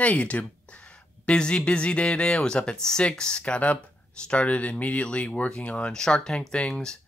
Hey YouTube. Busy, busy day today. I was up at 6, got up, started immediately working on Shark Tank things,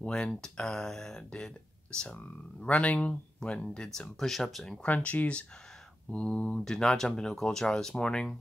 went, uh, did some running, went and did some push ups and crunchies, mm, did not jump into a cold shower this morning,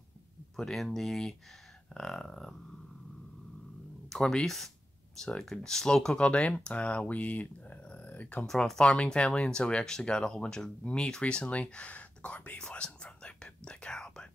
put in the um, corned beef so I could slow cook all day. Uh, we uh, come from a farming family, and so we actually got a whole bunch of meat recently. The corned beef wasn't from the cow, but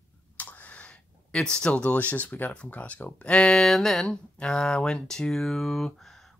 it's still delicious. We got it from Costco. And then I uh, went to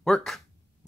work.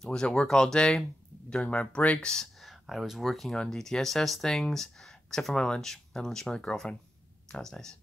I was at work all day. During my breaks, I was working on DTSS things, except for my lunch. I had lunch with my girlfriend. That was nice.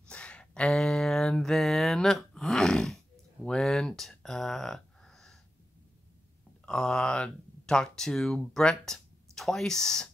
And then went uh, uh, talked to Brett twice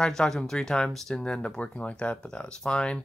tried to talk to him three times, didn't end up working like that, but that was fine.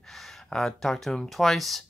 Uh, talked to him twice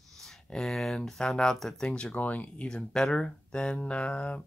and found out that things are going even better than uh,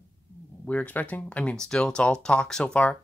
we were expecting. I mean, still, it's all talk so far,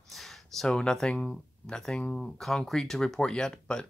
so nothing, nothing concrete to report yet. But,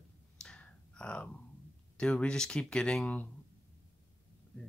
um, dude, we just keep getting,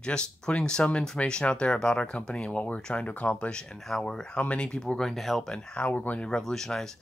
just putting some information out there about our company and what we're trying to accomplish and how we're, how many people we're going to help and how we're going to revolutionize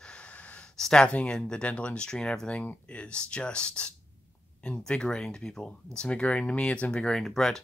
staffing and the dental industry and everything is just invigorating to people. It's invigorating to me, it's invigorating to Brett.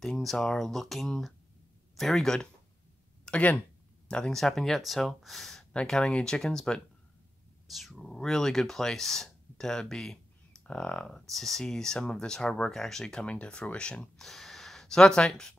Things are looking very good. Again, nothing's happened yet, so not counting any chickens, but it's a really good place to be uh, to see some of this hard work actually coming to fruition. So that's nice.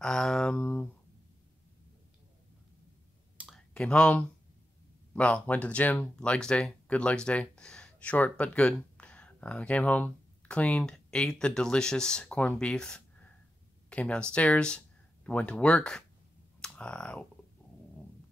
Um, came home, well, went to the gym, legs day, good legs day, short but good. Uh, came home, cleaned, ate the delicious corned beef, came downstairs, went to work, uh,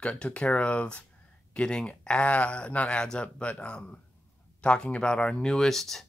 got took care of getting ad, not ads up, but um, talking about our newest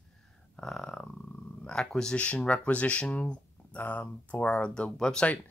um, acquisition requisition um, for our, the website.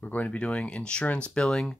We're going to be doing insurance billing,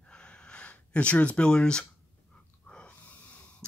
insurance billers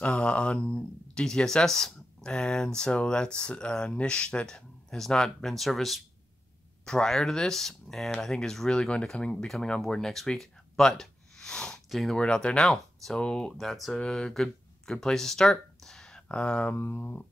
on DTSS, and so that's a niche that has not been serviced prior to this, and I think is really going to coming be coming on board next week. But getting the word out there now, so that's a good good place to start. Um,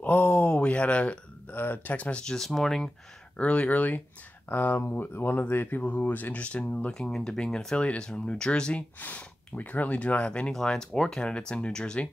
oh, we had a, a, text message this morning, early, early. Um, one of the people who was interested in looking into being an affiliate is from New Jersey. We currently do not have any clients or candidates in New Jersey.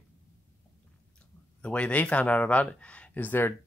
The way they found out about it is their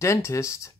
dentist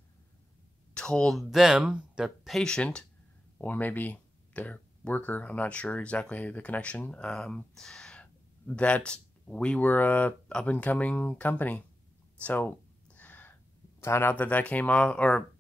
told them, their patient, or maybe their worker, I'm not sure exactly the connection, um, that we were a up and coming company. So found out that that came off, or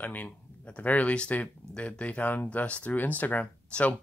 I mean, at the very least, they they, they found us through Instagram. So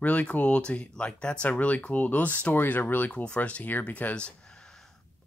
really cool to like that's a really cool those stories are really cool for us to hear because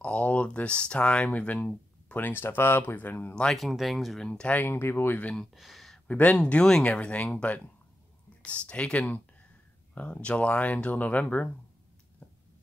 all of this time we've been putting stuff up we've been liking things we've been tagging people we've been we've been doing everything but it's taken well, july until november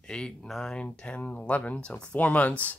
8 9 10 11 so four months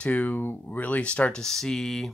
to really start to see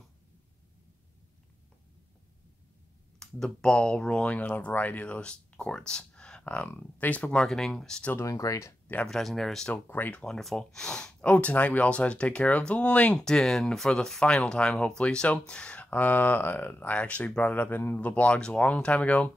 the ball rolling on a variety of those courts um, Facebook marketing still doing great. The advertising there is still great, wonderful. Oh, tonight we also had to take care of LinkedIn for the final time, hopefully. So uh, I actually brought it up in the blogs a long time ago.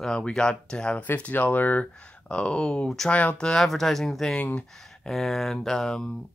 Uh, we got to have a fifty dollar oh try out the advertising thing and um,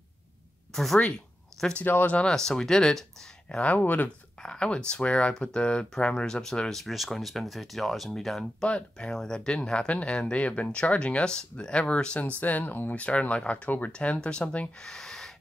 for free, fifty dollars on us. So we did it, and I would have I would swear I put the parameters up so that it was just going to spend the $50 and be done, but apparently that didn't happen, and they have been charging us ever since then. When we started like October 10th or something,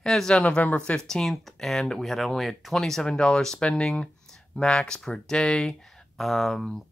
and it's on November 15th, and we had only a $27 spending max per day. Um,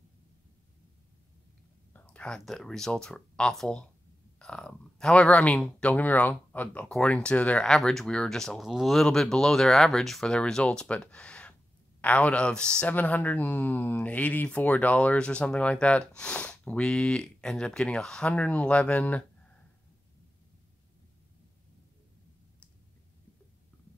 God, the results were awful. Um, however, I mean, don't get me wrong. According to their average, we were just a little bit below their average for their results, but out of $784 or something like that, we ended up getting 111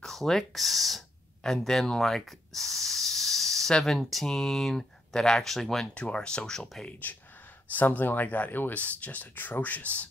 clicks and then like 17 that actually went to our social page. Something like that. It was just atrocious.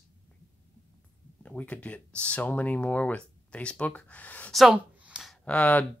We could get so many more with Facebook. So, uh,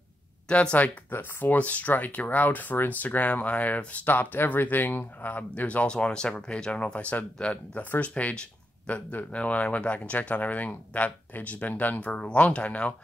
that's like the fourth strike. You're out for Instagram. I have stopped everything. Um, it was also on a separate page. I don't know if I said that the first page, the, the when I went back and checked on everything, that page has been done for a long time now.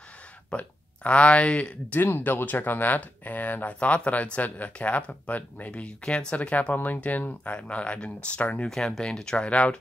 But I didn't double check on that, and I thought that I'd set a cap, but maybe you can't set a cap on LinkedIn. I'm not. I didn't start a new campaign to try it out.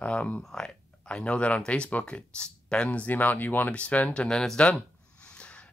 Um, I I know that on Facebook it spends the amount you want to be spent, and then it's done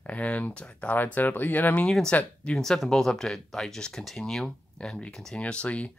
and I thought I'd set up. And I mean, you can set you can set them both up to like just continue and be continuously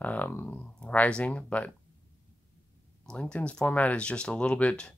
um, rising, but LinkedIn's format is just a little bit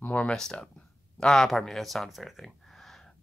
more messed up. Ah, pardon me, that's not a fair thing.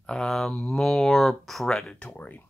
Um, more predatory,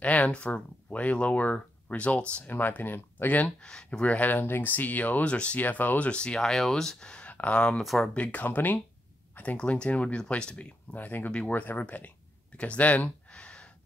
and for way lower results, in my opinion. Again, if we were headhunting CEOs or CFOs or CIOs um, for a big company, I think LinkedIn would be the place to be. And I think it would be worth every penny. Because then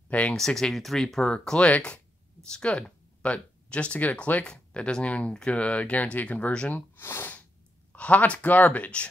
paying 683 per click, it's good. But just to get a click, that doesn't even uh, guarantee a conversion. Hot garbage.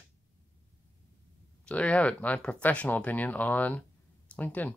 So there you have it, my professional opinion on LinkedIn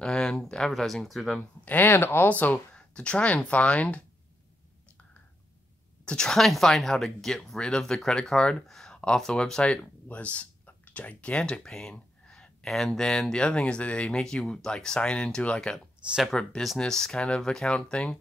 and advertising through them. And also to try and find to try and find how to get rid of the credit card off the website was gigantic pain. And then the other thing is that they make you like sign into like a separate business kind of account thing.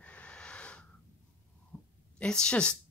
It's just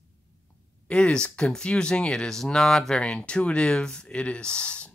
it is confusing, it is not very intuitive, it is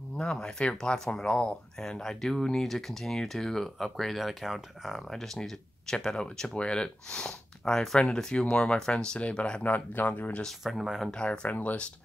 not my favorite platform at all, and I do need to continue to upgrade that account. Um, I just need to chip it out, chip away at it. I friended a few more of my friends today, but I have not gone through and just friended my entire friend list.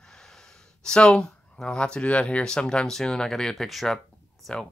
So I'll have to do that here sometime soon. I got to get a picture up. So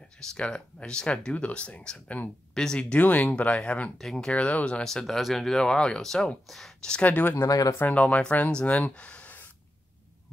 I just gotta, I just gotta do those things. I've been busy doing, but I haven't taken care of those. And I said that I was gonna do that a while ago. So just gotta do it, and then I gotta friend all my friends, and then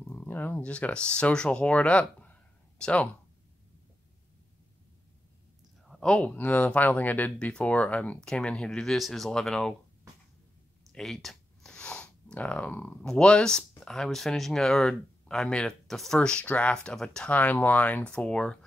you know, you just gotta social it up. So. Oh, and then the final thing I did before I came in here to do this is 1108. Um, was I was finishing a, or I made a, the first draft of a timeline for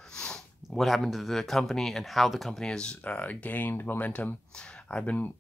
what happened to the company and how the company has uh, gained momentum. I've been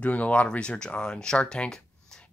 doing a lot of research on Shark Tank,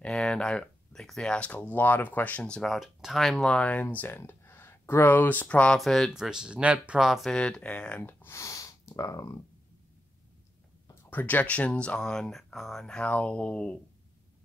and I like they ask a lot of questions about timelines and gross profit versus net profit and um, projections on on how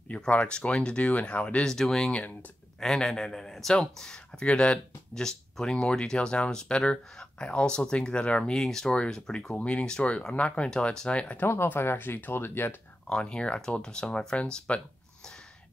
your product's going to do and how it is doing and and, and, and, and, and. So I figured that just putting more details down was better. I also think that our meeting story was a pretty cool meeting story. I'm not going to tell that tonight. I don't know if I've actually told it yet on here. I've told it to some of my friends, but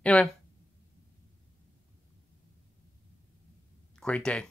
anyway, great day.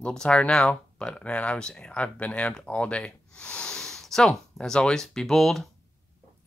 A little tired now, but man, I was I've been amped all day. So, as always, be bold,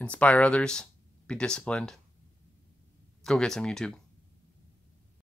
inspire others, be disciplined. Go get some YouTube.